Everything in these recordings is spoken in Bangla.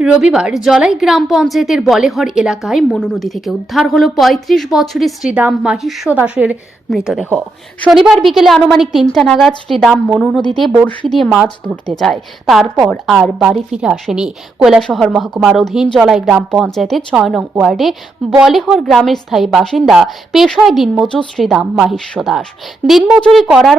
রবিবার জলাই গ্রাম পঞ্চায়েতের বলেহর এলাকায় মনু নদী থেকে উদ্ধার হল পঁয়ত্রিশ বছরের শ্রীদাম মাহিষ্য দাসের মৃতদেহ। শনিবার বিকেলে আনুমানিক তিনটা নাগাদ শ্রীদাম মনু নদীতে বড়শি দিয়ে মাছ ধরতে যায়। তারপর আর বাড়ি ফিরে আসেনি। কৈলাসহর মহকুমার অধীন জলাই গ্রাম পঞ্চায়েতের ছয় নং ওয়ার্ডে বলেহর গ্রামের স্থায়ী বাসিন্দা পেশায় দিনমজুর শ্রীদাম মাহিষ্য দাস। দিনমজুরি করার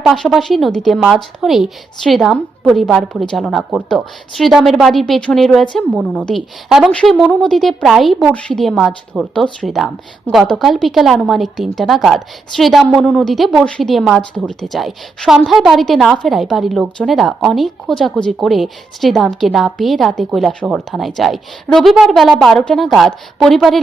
পাশাপাশি নদীতে মাছ ধরেই শ্রীদাম পরিবার পরিচালনা করত। শ্রীদামের বাড়ির পেছনে রয়েছে মনু নদী এবং সেই মনু নদীতে প্রায়ই বড়শি দিয়ে মাছ ধরত শ্রীদাম। গতকাল বিকেল আনুমানিক তিনটা নাগাদ শ্রীদাম মনু নদীতে বড়শি দিয়ে মাছ ধরতে যায়। সন্ধ্যায় বাড়িতে না ফেরায় বাড়ির লোকজনেরা অনেক খোঁজাখুঁজি করে শ্রীদামকে না পেয়ে রাতে কৈলাসহর থানায় যায়। রবিবার বেলা বারোটা নাগাদ পরিবারের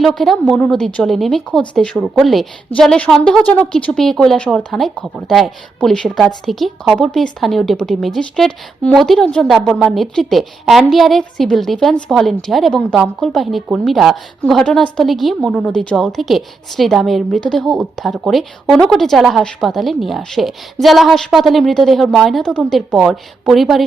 লোকেরা মনু নদীর জলে নেমে খুঁজতে শুরু করলে জলে সন্দেহজনক কিছু পেয়ে কৈলাসহর থানায় খবর দেয়। পুলিশের কাছ থেকে খবর পেয়ে স্থানীয় ডেপুটি ম্যাজিস্ট্রেট মতিরঞ্জন দেববর্মার নেতৃত্বে এনডিআরএফ, সিভিল ডিফেন্স, ভলেন্টিয়ার এবং দমকল বাহিনীর কর্মীরা ঘটনাস্থলে গিয়ে মনু নদীর জল থেকে শ্রীদামের মৃতদেহ উদ্ধার করে ঊনকোটি জেলা হাসপাতালে নিয়ে আসে। জেলা হাসপাতালে মৃতদেহের ময়নাতদন্তের পর পরিবারের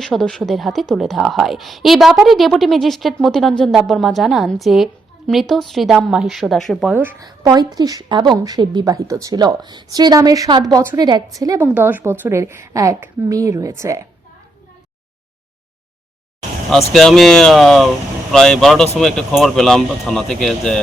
সদস্যদের হাতে তুলে দেওয়া হয়। এই ব্যাপারে ডেপুটি ম্যাজিস্ট্রেট মতিরঞ্জন দেববর্মা জানান যে, মৃত শ্রীদাম মাহিষ্য দাসের বয়স পঁয়ত্রিশ এবং সে বিবাহিত ছিল। শ্রীদামের সাত বছরের এক ছেলে এবং দশ বছরের এক মেয়ে রয়েছে। আজকে আমি প্রায় বারোটার সময় একটা খবর পেলাম থানা থেকে যে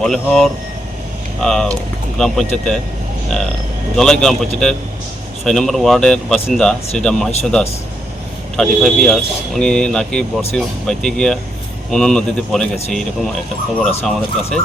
বলেহর গ্রাম পঞ্চায়েতে জলাই গ্রাম পঞ্চায়েতের ছয় নম্বর ওয়ার্ডের বাসিন্দা Shriram Maheshwar Das thirty five years উনি নাকি বর্ষি বাইতে গিয়ে অন্য নদীতে পড়ে গেছে এইরকম একটা খবর আছে আমাদের কাছে।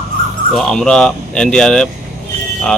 তো আমরা এনডিআরএফ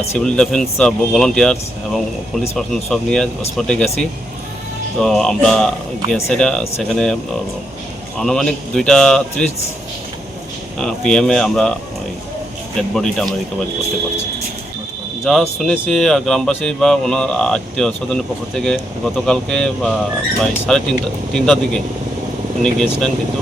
সিভিল ডিফেন্স ভলান্টিয়ার্স এবং পুলিশ পার্সন সব নিয়ে স্পটে গেছি। তো আমরা গেছে সেখানে আহ, আনুমানিক দুইটা ত্রিশ পিএমে আমরা ওই ডেড বডিটা আমরা রিকভারি করতে পারছি। যা শুনেছি গ্রামবাসী বা ওনার আত্মীয় স্বজনের পক্ষ থেকে গতকালকে, বা প্রায় সাড়ে তিনটা, তিনটার দিকে উনি গিয়েছিলেন, কিন্তু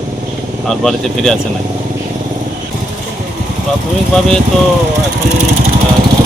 আর বাড়িতে ফিরে আসে নাই। প্রাথমিকভাবে তো এখন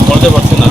বলতে পারছি না।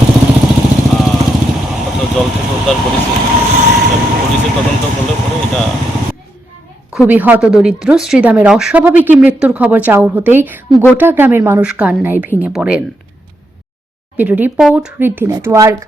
আমরা তো জল থেকে উদ্ধার করেছি। পুলিশের তদন্ত করলে পরে এটা খুবই হতদরিদ্র শ্রীদামের অস্বাভাবিক মৃত্যুর খবর চাউর হতেই গোটা গ্রামের মানুষ কান্নায় ভেঙে পড়েন। Report Riddhi network.